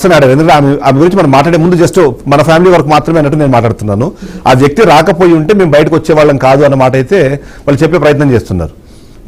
అసలు ఎందుకంటే ఆమె ఆమె గురించి మనం మాట్లాడే ముందు జస్ట్ మన ఫ్యామిలీ వరకు మాత్రమే అన్నట్టు నేను మాట్లాడుతున్నాను. ఆ వ్యక్తి రాకపోయి ఉంటే మేము బయటకు వచ్చేవాళ్ళం కాదు అన్న మాట అయితే వాళ్ళు చెప్పే ప్రయత్నం చేస్తున్నారు.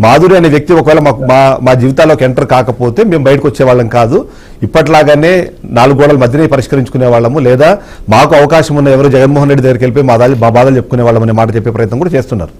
మాధురి అనే వ్యక్తి ఒకవేళ మాకు మా మా జీవితాల్లోకి ఎంటర్ కాకపోతే మేము బయటకు వచ్చేవాళ్ళం కాదు. ఇప్పట్లాగానే నాలుగు గోడల మధ్యనే పరిష్కరించుకునే వాళ్ళము లేదా మాకు అవకాశం ఉన్న ఎవరు జగన్మోహన్ రెడ్డి దగ్గరికి వెళ్ళిపోయి మా దాని మా బాధలు చెప్పుకునే వాళ్ళం అనే మాట చెప్పే ప్రయత్నం కూడా చేస్తున్నారు.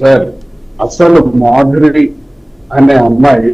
సార్ అసలు మాధురి అనే అమ్మాయి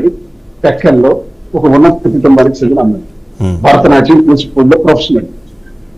టెక్కల్లో ఒక ఉన్నత కుటుంబానికి చెందిన అమ్మాయి. Hmm. భరతనాట్యం కూచిపూడిలో ప్రొఫెషనల్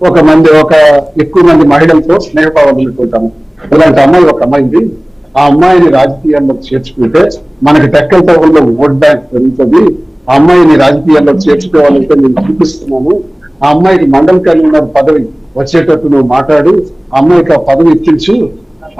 ఒక మంది ఒక ఎక్కువ మంది మహిళలతో స్నేహభావాలు ఉంటాము. ఇలాంటి అమ్మాయి ఒక అమ్మాయింది. ఆ అమ్మాయిని రాజకీయాల్లో చేర్చుకుంటే మనకి టెక్కల్ టవర్లో ఓట్ బ్యాంక్ పెరుగుతుంది. ఆ అమ్మాయిని రాజకీయాల్లో చేర్చుకోవాలంటే నేను చూపిస్తున్నాను ఆ అమ్మాయికి మండల కన్వీనర్ పదవి వచ్చేటట్టు నువ్వు మాట్లాడు. ఆ అమ్మాయికి ఆ పదవి ఇప్పించు.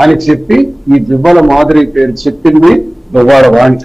అని చెప్పి ఈ దివ్వల మాదిరి పేరు చెప్పింది దువ్వాడ వాణి.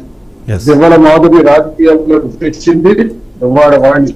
దివ్వల మాదిరి రాజకీయాల్లో తెచ్చింది దువ్వాడ వాణి.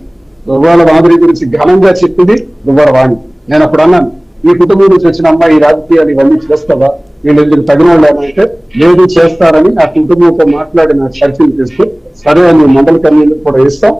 దువ్వాడ మాదిరి గురించి ఘనంగా చెప్పింది దువ్వాడ వాణి. నేను అప్పుడు అన్నాను ఈ కుటుంబం నుంచి వచ్చిన అమ్మాయి ఈ రాజకీయాలు ఇవన్నీ చేస్తావా? వీళ్ళు ఎందుకు తగిన అంటే లేదు చేస్తారని ఆ కుటుంబంతో మాట్లాడి నాకు పరిచయం చేస్తూ సరే అని మండల కన్వీనర్ కూడా ఇస్తాం.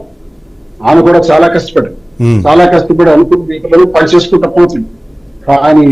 ఆమె కూడా చాలా కష్టపడి Hmm. చాలా కష్టపడి అనుకున్న పని చేసుకుంటా పోతుంది. కానీ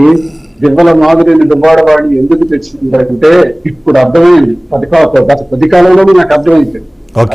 దివ్వల మాదిరిని దువ్వాడవాడిని ఎందుకు తెచ్చిందంటే ఇప్పుడు అర్థమైంది పది కా- గత కొద్ది కాలంలోనే నాకు అర్థమైంది.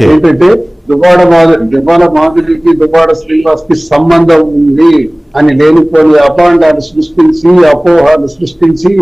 ఏంటంటే దువ్వాడ మాదిరి దువ్వాడ మాదిరికి దువ్వాడ శ్రీనివాస్కి సంబంధం ఉంది అని లేనిపోని అపాండాలు సృష్టించి అపోహాలు సృష్టించి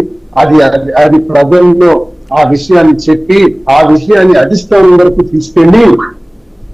అది అది- ప్రజల్లో ఆ విషయాన్ని చెప్పి ఆ విషయాన్ని అధిష్టానం వరకు తీసుకెళ్ళి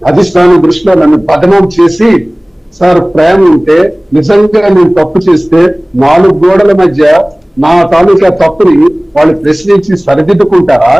అధిష్టానం దృష్టిలో నన్ను బదనం చేసి సార్ ప్రేమ ఉంటే నిజంగా నేను తప్పు చేస్తే నాలుగు గోడల మధ్య నా తాలూకా తప్పుని వాళ్ళు ప్రశ్నించి సరిదిద్దుకుంటారా?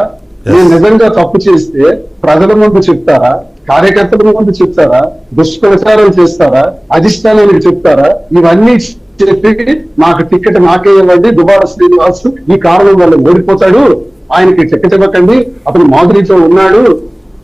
నేను నిజంగా తప్పు చేస్తే ప్రజల ముందు చెప్తారా? కార్యకర్తల ముందు చెప్తారా? దుష్ప్రచారం చేస్తారా? అధిష్టానానికి చెప్తారా? ఇవన్నీ చెప్పి నాకు టికెట్ నాకే ఇవ్వండి. దుబార శ్రీనివాస్ ఈ కారణం వల్ల ఓడిపోతాడు. ఆయనకి టికెట్ ఇవ్వకండి. అతను మాధురితో ఉన్నాడు.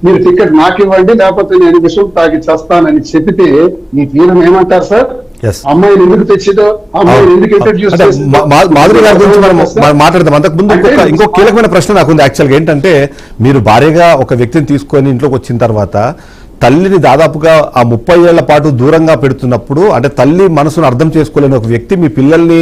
మీరు టికెట్ నాకు ఇవ్వండి లేకపోతే నేను విషయం తాగి చేస్తానని చెబితే ఈ తీరం ఏమంటారు సార్. అమ్మాయిని ఎందుకు తెచ్చిదో అమ్మాయిని ఎందుకు ఇంట్రడ్యూస్ మాధురి గారి గురించి మనం మాట్లాడదాం. అంతకు ముందు ఇంకొక ఇంకో కీలకమైన ప్రశ్న నాకు ఉంది యాక్చువల్గా ఏంటంటే మీరు భార్యగా ఒక వ్యక్తిని తీసుకొని ఇంట్లోకి వచ్చిన తర్వాత తల్లిని దాదాపుగా ఆ ముప్పై ఏళ్ళ పాటు దూరంగా పెడుతున్నప్పుడు అంటే తల్లి మనసును అర్థం చేసుకోలేని ఒక వ్యక్తి మీ పిల్లల్ని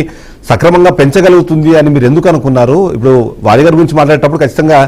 సక్రమంగా పెంచగలుగుతుంది అని మీరు ఎందుకు అనుకున్నారు? ఇప్పుడు వారి గారి గురించి మాట్లాడేటప్పుడు ఖచ్చితంగా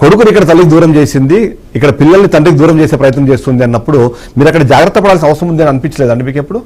కొడుకుని ఇక్కడ తల్లికి దూరం చేసింది ఇక్కడ పిల్లల్ని తండ్రికి దూరం చేసే ప్రయత్నం చేస్తుంది అన్నప్పుడు మీరు అక్కడ జాగ్రత్త పడాల్సిన అవసరం ఉంది అని అనిపించలేదండి మీకు ఎప్పుడు?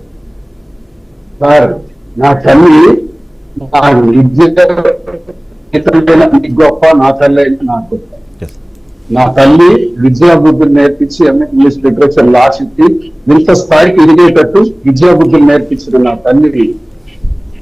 సార్ నా తల్లి నా విద్య ఇతరులైన నీ గొప్ప నా తల్లి అయినా నా గొప్ప. నా తల్లి విద్యా బుద్ధులు నేర్పించి ఎంఏ ఇంగ్లీష్ లిటరేచర్ లా చెప్పి ఇంత స్థాయికి ఎదిగేటట్టు విద్యా బుద్ధులు నేర్పించిన నా తల్లి.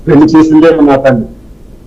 పెళ్ళి చేసిందే నా తల్లి.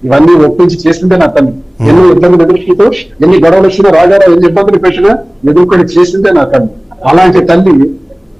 ఇవన్నీ ఒప్పించి చేసిందే నా తల్లి. ఎన్ని ఇబ్బందులు ఎదుర్కొంటూ ఎన్ని గొడవలు వచ్చినా రాజారావు ఎన్ని ఇబ్బందులు పెట్టినా ఎదుర్కొని చేసిందే నా తల్లి. అలాంటి తల్లి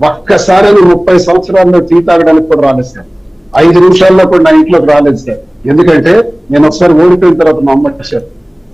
ఒక్కసారి ముప్పై సంవత్సరాల్లో టీ తాగడానికి కూడా రాలేదు సార్. ఐదు నిమిషాల్లో కూడా నా ఇంట్లోకి రాలేదు సార్. ఎందుకంటే నేను ఒకసారి ఓడిపోయిన తర్వాత మా అమ్మ వచ్చారు.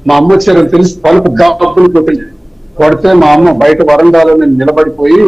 మా అమ్మ వచ్చారని తెలిసి తలుపు డబ్బులు కొట్టింది. కొడితే మా అమ్మ బయట వరండాలో నేను నిలబడిపోయి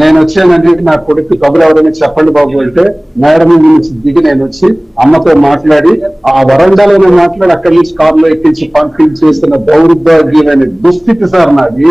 నేను వచ్చానండి నా కొడుకు కబురు ఎవరైనా చెప్పండి బాబు అంటే మేడం నుంచి దిగి నేను వచ్చి అమ్మతో మాట్లాడి ఆ వరండాలోనే మాట్లాడి అక్కడి నుంచి కారులో ఎక్కించి పంపించేసిన దౌర్భాగ్యమైన దుస్థితి సార్ నాది.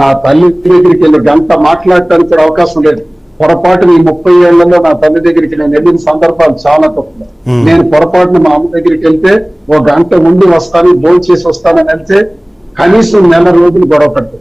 నా తల్లి దగ్గరికి వెళ్ళి గంట మాట్లాడటానికి కూడా అవకాశం లేదు. పొరపాటున ఈ ముప్పై ఏళ్ళలో నా తల్లి దగ్గరికి నేను వెళ్ళిన సందర్భాలు చాలా తక్కువ. నేను పొరపాటున మా అమ్మ దగ్గరికి వెళ్తే ఓ గంట ఉండి వస్తాను భోజనం చేసి వస్తానని వెళ్తే కనీసం నెల రోజులు గొడవ పడుతుంది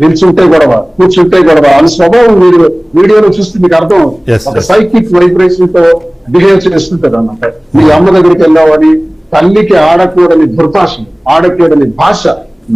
నిల్చుంటే గొడవ కూర్చుంటే గొడవ అని స్వభావం మీరు వీడియోలో చూస్తే మీకు అర్థం ఒక. సైకిక్ వైబ్రేషన్తో బిహేవ్ చేస్తుంటారు అన్నమాట మీ అమ్మ దగ్గరికి వెళ్ళావని తల్లికి ఆడకూడని దుర్భాష ఆడకూడని భాష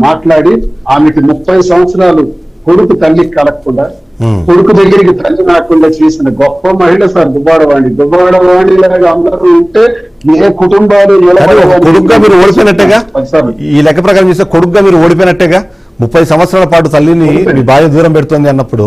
మాట్లాడి ఆమెకి ముప్పై సంవత్సరాలు కొడుకు తల్లికి కలగకుండా. కొడుకు దగ్గరికి తల్లి రాకుండా చేసిన గొప్ప మహిళ సార్ దుబ్బాడవాణి దుబ్బాడవాణి లాగా అందరూ ఉంటే ఏ కుటుంబాలు కొడుకుగా మీరు ఓడిపోయినట్టేగా? ఈ లెక్క ప్రకారం చూస్తే కొడుకుగా మీరు ఓడిపోయినట్టేగా? ముప్పై సంవత్సరాల పాటు తల్లిని మీ భార్య దూరం పెడుతుంది అన్నప్పుడు?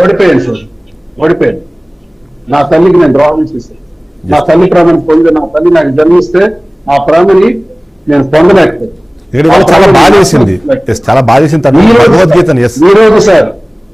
ఓడిపోయాను సార్. ఓడిపోయాను. నా తల్లికి నేను ద్రోహం చేశాను. నా తల్లి ప్రేమని పొంది నా తల్లి నాకు జన్మిస్తే ఆ ప్రేమని నేను పొందలేకపోయాను. చాలా బాధ వేసింది Yes, చాలా బాధ వేసింది భగవద్గీతను ఎస్ ఈ రోజు సార్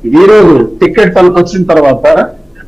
ఈ రోజు టికెట్ తనకు వచ్చిన తర్వాత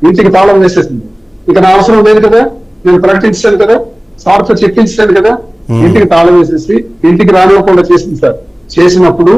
ఇంటికి తాళం వేసేసింది. ఇక నా అవసరం లేదు కదా? నేను ప్రకటించాను కదా? సార్తో చెప్పించాను కదా. ఇంటికి తాళం వేసేసి ఇంటికి రానివ్వకుండా చేసింది సార్. చేసినప్పుడు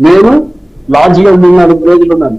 నేను లాడ్జ్లో మూడు నాలుగు రోజులు ఉన్నాను.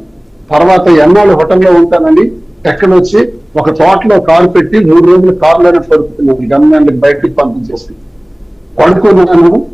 తర్వాత ఎన్నాళ్ళు హోటల్లో ఉంటానని టెక్కన వచ్చి ఒక తోటలో కారు పెట్టి మూడు రోజులు కారులోనే పడుకుతున్నాను గమ్యాన్ని బయటికి పంపించేసి. పడుకున్నాను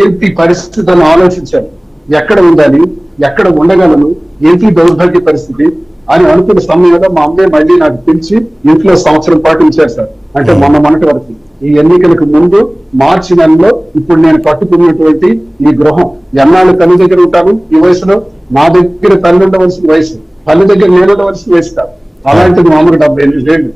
ఏంటి పరిస్థితి అని ఆలోచించాను. ఎక్కడ ఉండాలి ఎక్కడ ఉండగలను? ఏంటి దౌర్భాగ్య పరిస్థితి? అని అనుకున్న సమయంలో మా అమ్మాయి మళ్ళీ నాకు పిలిచి ఇంట్లో సంవత్సరం పాటు ఉంచారు సార్. అంటే మొన్న మొన్నటి వరకు. ఈ ఎన్నికలకు ముందు మార్చి నెలలో ఇప్పుడు నేను కట్టుకున్నటువంటి ఈ గృహం ఎన్నాళ్ళు తల్లి దగ్గర ఉంటాను? ఈ వయసులో? నా దగ్గర తల్లి ఉండవలసిన వయసు. తల్లి దగ్గర నేను ఉండవలసిన వయసు కాదు. అలాంటిది మామూలు డెబ్బై ఎనిమిది ఏళ్ళు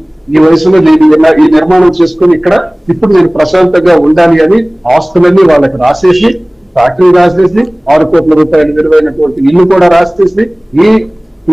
ఈ వయసులో నేను ఈ నిర్మాణం చేసుకుని ఇక్కడ ఇప్పుడు నేను ప్రశాంతంగా ఉండాలి అని ఆస్తులన్నీ వాళ్ళకి రాసేసి ఫ్యాక్టరీ రాసేసి ఆరు కోట్ల రూపాయలు విలువైనటువంటి ఇల్లు కూడా రాసేసి ఈ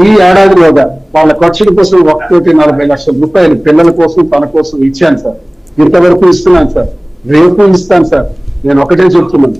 ఈ ఏడాదిలోగా వాళ్ళ ఖర్చుల కోసం ఒక కోటి నలభై లక్షల రూపాయలు పిల్లల కోసం తన కోసం ఇచ్చాను సార్. ఇంతవరకు ఇస్తున్నాను సార్. రేపు ఇస్తాను సార్. నేను ఒకటే చెప్తున్నాను.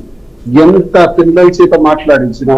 ఎంత పిల్లల చేత మాట్లాడించినా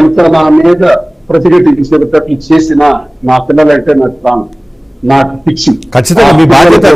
ఎంత నా మీద ప్రతిఘటించేటట్లు చేసినా నా పిల్లలంటే నాకు ప్రాణం. నాకు పిచ్చి. ఖచ్చితంగా మీ బాధ్యత.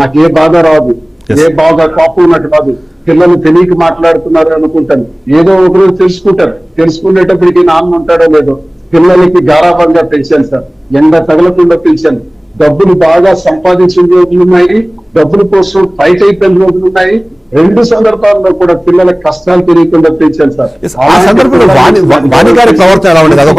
నాకు ఏ బాధ రాదు. ఏ బాగా కాపు ఉన్నట్టు కాదు. పిల్లలు తెలియక మాట్లాడుతున్నారు అనుకుంటాను. ఏదో ఒకరు తెలుసుకుంటారు. తెలుసుకునేటప్పటికి నాన్న ఉంటాడో లేదో. పిల్లలకి గారాభంగా పెంచాను సార్. ఎండ తగలకుండా పెంచాను. డబ్బులు బాగా సంపాదించిన రోజులు ఉన్నాయి. డబ్బుల కోసం ఫైట్ అయిపోయిన రోజులు ఉన్నాయి. రెండు సందర్భాల్లో కూడా పిల్లల కష్టాలు తెలియకుండా పెంచాను సార్. ఆ సందర్భంలో వాణి గారి ప్రవర్తన ఎలా ఉండేది? అదొక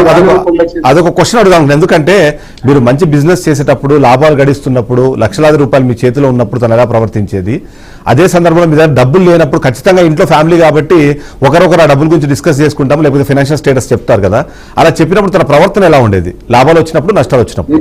అదొక క్వశ్చన్ అడుగుదాం. ఎందుకంటే మీరు మంచి బిజినెస్ చేసేటప్పుడు లాభాలు గడిస్తున్నప్పుడు లక్షలాది రూపాయలు మీ చేతిలో ఉన్నప్పుడు తను ఎలా ప్రవర్తించేది? అదే సందర్భంలో మీ దగ్గర డబ్బులు లేనప్పుడు ఖచ్చితంగా ఇంట్లో ఫ్యామిలీ కాబట్టి ఒకరొకరు ఆ డబ్బుల గురించి డిస్కస్ చేసుకుంటాం లేకపోతే ఫైనాన్షియల్ స్టేటస్ చెప్తారు కదా. అలా చెప్పినప్పుడు తన ప్రవర్తన ఎలా ఉండేది? లాభాలు వచ్చినప్పుడు నష్టాలు వచ్చినప్పుడు?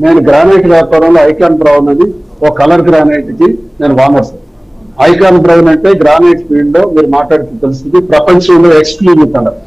నేను- గ్రానైట్ వ్యాపారంలో ఐకాన్ బ్రౌన్ అని ఒక కలర్ గ్రానైట్కి నేను వానర్ సార్. ఐకాన్ బ్రౌన్ అంటే గ్రానైట్ ఫీల్డ్లో మీరు మాట్లాడుతూ తెలుస్తుంది. ప్రపంచంలో ఎక్స్క్లూజివ్ కలర్.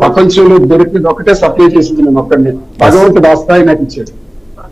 ప్రపంచంలో దొరికింది ఒకటే సప్లై చేసింది నేను ఒక్కడిని. భగవంతుడు ఆ స్థాయి నాకు ఇచ్చాడు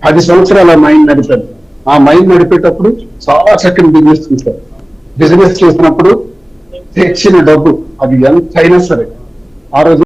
పది సంవత్సరాలు ఆ మైండ్ నడిపాను ఆ మైండ్ నడిపేటప్పుడు చాలా చక్కని బిజినెస్ చేశాను బిజినెస్ చేసినప్పుడు తెచ్చిన డబ్బు అది ఎంతైనా సరే. ఆ రోజు